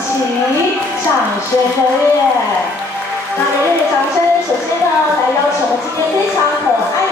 请掌声热烈那热烈掌声首先呢来邀请我们今天非常可爱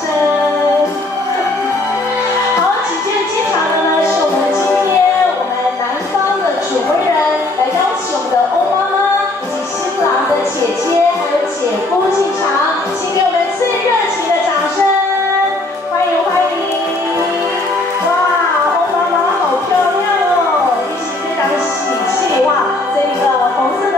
Hashem.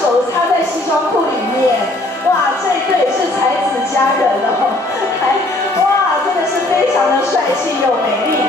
手插在西装裤里面，哇，这对是才子佳人哦，还，哇，真的是非常的帅气又美丽。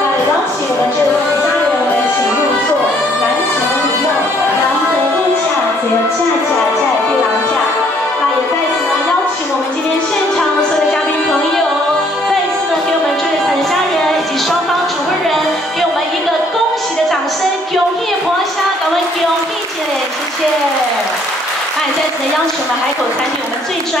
的邀请我们海口餐厅，我们最专。